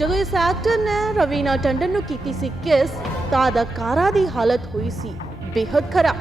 ਜਦੋਂ ਇਸ ਐਕਟਰ ਨੇ ਰਵੀਨਾ ਟੰਡਨ ਨੂੰ ਕੀਤੀ ਸੀ ਕਿਸ ਤਾਂ ਅਦਾਕਾਰਾ ਦੀ ਹਾਲਤ ਹੋਈ ਸੀ ਬੇहद ਖਰਾਬ।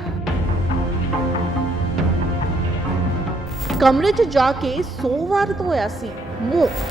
ਕਮਰੇ 'ਚ ਜਾ ਕੇ 100 ਵਾਰ ਧੋਇਆ ਸੀ, ਮੂੰਹ।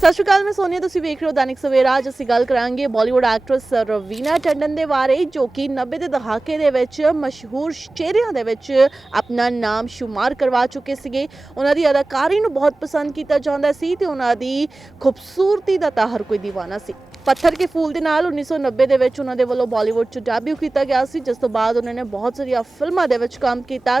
ਸਤਿ ਸ਼੍ਰੀ ਅਕਾਲ, ਮੈਂ ਸੋਨੀਆ, ਤੁਸੀਂ ਵੇਖ ਰਹੇ ਹੋ ਦੈਨਿਕ ਸਵੇਰਾ। ਅੱਜ ਅਸੀਂ ਗੱਲ ਕਰਾਂਗੇ ਬਾਲੀਵੁੱਡ ਐਕਟਰੈਸ ਰਵੀਨਾ ਟੰਡਨ ਦੇ ਬਾਰੇ, ਜੋ ਕਿ 90 ਦੇ ਦਹਾਕੇ ਦੇ ਵਿੱਚ ਮਸ਼ਹੂਰ ਚਿਹਰਿਆਂ ਦੇ ਵਿੱਚ ਆਪਣਾ ਨਾਮ ਸ਼ੁਮਾਰ ਕਰਵਾ ਚੁੱਕੇ ਸੀਗੇ। ਉਹਨਾਂ ਦੀ ਅਦਾਕਾਰੀ ਨੂੰ ਬਹੁਤ ਪਸੰਦ ਕੀਤਾ ਜਾਂਦਾ ਸੀ ਤੇ ਉਹਨਾਂ ਦੀ ਖੂਬਸੂਰਤੀ ਦਾ ਤਾਂ ਹਰ ਕੋਈ دیਵਾਨਾ ਸੀ। ਪੱਥਰ ਕੇ ਫੂਲ ਦੇ ਨਾਲ 1990 ਦੇ ਵਿੱਚ ਉਹਨਾਂ ਦੇ ਵੱਲੋਂ ਬਾਲੀਵੁੱਡ 'ਚ ਡੈਬਿਊ ਕੀਤਾ ਗਿਆ ਸੀ, ਜਿਸ ਤੋਂ ਬਾਅਦ ਉਹਨਾਂ ਨੇ ਬਹੁਤ ਸਾਰੀਆਂ ਫਿਲਮਾਂ ਦੇ ਵਿੱਚ ਕੰਮ ਕੀਤਾ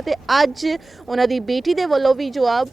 ਤੇ ਅੱਜ ਉਹਨਾਂ ਦੀ ਬੇਟੀ ਦੇ ਵੱਲੋਂ ਵੀ ਜੋ ਆ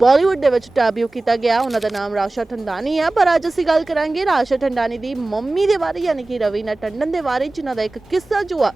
ਬਾਲੀਵੁੱਡ ਦੇ ਵਿੱਚ ਡੈਬਿਊ ਕੀਤਾ ਗਿਆ। ਉਹਨਾਂ ਦਾ ਨਾਮ ਰਾਸ਼ਾ ਠੰਡਾਨੀ ਹੈ ਪਰ ਅੱਜ ਅਸੀਂ ਗੱਲ ਕਰਾਂਗੇ ਰਾਸ਼ਾ ਠੰਡਾਨੀ ਦੀ ਮੰਮੀ ਦੇ ਬਾਰੇ, ਯਾਨੀ ਕਿ ਰਵੀਨਾ ਟੰਡਨ ਦੇ ਬਾਰੇ, ਜਿਨ੍ਹਾਂ ਦਾ ਇੱਕ ਕਿੱਸਾ ਜੋ ਆ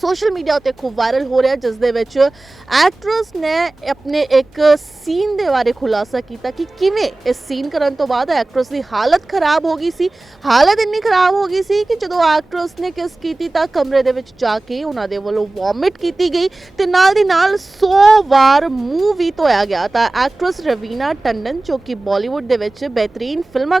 ਸੋਸ਼ਲ ਮੀਡੀਆ ਉੱਤੇ ਖੂਬ ਵਾਇਰਲ ਹੋ ਰਿਹਾ ਜਿਸ ਦੇ ਵਿੱਚ ਐਕਟਰਸ ਨੇ ਆਪਣੇ ਇੱਕ ਸੀਨ ਦੇ ਬਾਰੇ ਖੁਲਾਸਾ ਕੀਤਾ ਕਿ ਕਿਵੇਂ ਇਸ ਸੀਨ ਕਰਨ ਤੋਂ ਬਾਅਦ ਐਕਟਰਸ ਦੀ ਹਾਲਤ ਖਰਾਬ ਹੋ ਗਈ ਸੀ। ਹਾਲਤ ਇੰਨੀ ਖਰਾਬ ਹੋ ਗਈ ਸੀ ਕਿ ਜਦੋਂ ਐਕਟਰਸ ਨੇ ਕਿਸ ਕੀਤੀ ਤਾਂ ਕਮਰੇ ਦੇ ਵਿੱਚ ਜਾ ਕੇ ਉਹਨਾਂ ਦੇ ਵੱਲੋਂ ਵੋਮਿਟ ਕੀਤੀ ਗਈ ਤੇ ਨਾਲ ਦੀ ਨਾਲ 100 ਵਾਰ ਮੂੰਹ ਵੀ ਧੋਇਆ ਗਿਆ। ਤਾਂ ਐਕਟਰਸ ਰਵੀਨਾ ਟੰਡਨ, ਜੋ ਕਿ ਬਾਲੀਵੁੱਡ ਦੇ ਵਿੱਚ ਬਿਹਤਰੀਨ ਫਿਲਮਾਂ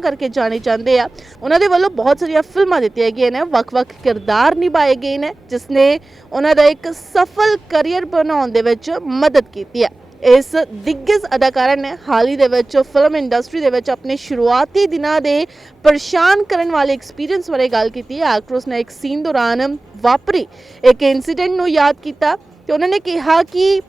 ਕਰਕੇ ਜਾਣੇ ਜਾਂਦੇ ਆ, ਉਹਨਾਂ ਦੇ ਵੱਲੋਂ ਬਹੁਤ ਸਾਰੀਆਂ ਫਿਲਮਾਂ ਦਿੱਤੀਆਂ ਗਈਆਂ ਨੇ। ਵੱਖ-ਵੱਖ ਕਿਰਦਾਰ ਨਿਭਾਏ ਗਏ ਨੇ, ਜਿਸ ਨੇ ਉਹਨਾਂ ਦਾ ਇੱਕ ਸਫਲ ਕੈਰੀਅਰ ਬਣਾਉਣ ਦੇ ਵਿੱਚ ਮਦਦ ਕੀਤੀ ਹੈ। ਇਸ ਦਿੱਗਜ ਅਦਾਕਾਰਾ ਨੇ ਹਾਲ ਹੀ ਦੇ ਵਿੱਚ ਫਿਲਮ ਇੰਡਸਟਰੀ ਦੇ ਵਿੱਚ ਆਪਣੇ ਸ਼ੁਰੂਆਤੀ ਦਿਨਾਂ ਦੇ ਪਰੇਸ਼ਾਨ ਕਰਨ ਵਾਲੇ ਐਕਸਪੀਰੀਅੰਸ ਬਾਰੇ ਗੱਲ ਕੀਤੀ ਹੈ। ਐਕਟਰਸ ਨੇ ਇੱਕ ਸੀਨ ਦੌਰਾਨ ਵਾਪਰੀ। ਇੱਕ ਇਨਸੀਡੈਂਟ ਨੂੰ ਯਾਦ ਕੀਤਾ ਤੇ ਉਹਨਾਂ ਨੇ ਕਿਹਾ ਕਿ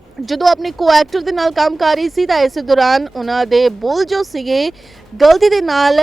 ਜਦੋਂ ਆਪਣੇ ਕੋ-ਐਕਟਰ ਦੇ ਨਾਲ ਕੰਮ ਕਰ ਰਹੀ ਸੀ ਤਾਂ ਇਸ ਦੌਰਾਨ ਉਹਨਾਂ ਦੇ ਬੋਲ ਜੋ ਸੀਗੇ। ਗਲਤੀ ਦੇ ਨਾਲ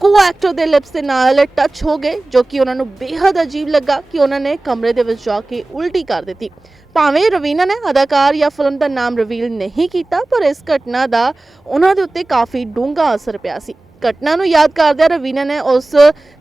ਕੋ ਐਕਟਰ ਦੇ ਲਿਪਸ ਦੇ ਨਾਲ ਟੱਚ ਹੋ ਗਏ, ਜੋ ਕਿ ਉਹਨਾਂ ਨੂੰ ਬੇहद ਅਜੀਬ ਲੱਗਾ ਕਿ ਉਹਨਾਂ ਨੇ ਕਮਰੇ ਦੇ ਵਿੱਚ ਜਾ ਕੇ ਉਲਟੀ ਕਰ ਦਿੱਤੀ। ਭਾਵੇਂ ਰਵੀਨਾ ਨੇ ਅਦਾਕਾਰ ਜਾਂ ਫਿਲਮ ਦਾ ਨਾਮ ਰਿਵੀਲ ਨਹੀਂ ਕੀਤਾ, ਪਰ ਇਸ ਘਟਨਾ ਦਾ ਉਹਨਾਂ ਦੇ ਉੱਤੇ ਕਾਫੀ ਡੂੰਘਾ ਅਸਰ ਪਿਆ ਸੀ। ਘਟਨਾ ਨੂੰ ਯਾਦ ਕਰਦਿਆਂ ਰਵੀਨਾ ਨੇ ਉਸ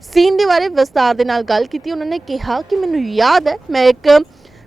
ਸੀਨ ਦੇ ਬਾਰੇ ਵਿਸਤਾਰ ਦੇ ਨਾਲ ਗੱਲ ਕੀਤੀ। ਉਹਨਾਂ ਨੇ ਕਿਹਾ ਕਿ ਮੈਨੂੰ ਯਾਦ ਹੈ, ਮੈਂ ਇੱਕ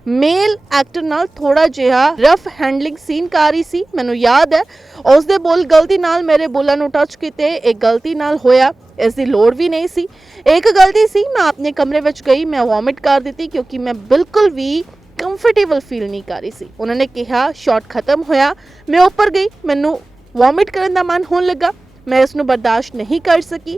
ਮੇਲ ਐਕਟਰ ਨਾਲ ਥੋੜਾ ਜਿਹਾ ਰਫ ਹੈਂਡਲਿੰਗ ਸੀਨ ਕਰ ਰਹੀ ਸੀ, ਮੈਨੂੰ ਯਾਦ ਹੈ। ਉਸ ਦੇ ਬੋਲ ਗਲਤੀ ਨਾਲ ਮੇਰੇ ਬੋਲਾਂ ਨੂੰ ਟੱਚ ਕੀਤੇ, ਇਹ ਗਲਤੀ ਨਾਲ ਹੋਇਆ, ਇਸ ਦੀ ਲੋੜ ਵੀ ਨਹੀਂ ਸੀ। ਇੱਕ ਗਲਤੀ ਸੀ, ਮੈਂ ਆਪਣੇ ਕਮਰੇ ਵਿੱਚ ਗਈ, ਮੈਂ ਵੋਮਿਟ ਕਰ ਦਿੱਤੀ ਕਿਉਂਕਿ ਮੈਂ ਬਿਲਕੁਲ ਵੀ ਕੰਫਰਟੇਬਲ ਫੀਲ ਨਹੀਂ ਕਰ ਰਹੀ ਸੀ। ਉਹਨਾਂ ਨੇ ਕਿਹਾ ਸ਼ਾਟ ਖਤਮ ਹੋਇਆ। ਮੈਂ ਉੱਪਰ ਗਈ, ਮੈਨੂੰ ਵੋਮਿਟ ਕਰਨ ਦਾ ਮਨ ਹੋਣ ਲੱਗਾ। ਮੈਂ ਇਸ ਨੂੰ ਬਰਦਾਸ਼ਤ ਨਹੀਂ ਕਰ ਸਕੀ।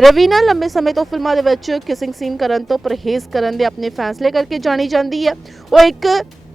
ਰਵੀਨਾ ਲੰਬੇ ਸਮੇਂ ਤੋਂ ਫਿਲਮਾਂ ਦੇ ਵਿੱਚ ਕਿਸਿੰਗ ਸੀਨ ਕਰਨ ਤੋਂ ਪਰਹੇਜ਼ ਕਰਨ ਦੇ ਆਪਣੇ ਫੈਸਲੇ ਕਰਕੇ ਜਾਣੀ ਜਾਂਦੀ ਹੈ। ਉਹ ਇੱਕ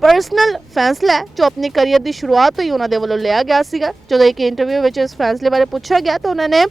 ਪਰਸਨਲ ਫੈਸਲਾ ਹੈ ਜੋ ਆਪਣੇ ਕੈਰੀਅਰ ਦੀ ਸ਼ੁਰੂਆਤ ਤੋਂ ਹੀ ਉਹਨਾਂ ਦੇ ਵੱਲੋਂ ਲਿਆ ਗਿਆ ਸੀਗਾ। ਜਦੋਂ ਇੱਕ ਇੰਟਰਵਿਊ ਵਿੱਚ ਇਸ ਫੈਸਲੇ ਬਾਰੇ ਪੁੱਛਿਆ ਗਿਆ ਤਾਂ ਉਹਨਾਂ ਨੇ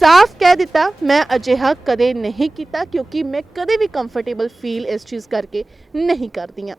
ਸਾਫ਼ ਕਹਿ ਦਿੱਤਾ, ਮੈਂ ਅਜਿਹਾ ਕਦੇ ਨਹੀਂ ਕੀਤਾ ਕਿਉਂਕਿ ਮੈਂ ਕਦੇ ਵੀ ਕੰਫਰਟੇਬਲ ਫੀਲ ਇਸ ਚੀਜ਼ ਕਰਕੇ ਨਹੀਂ ਕਰਦੀ ਹਾਂ।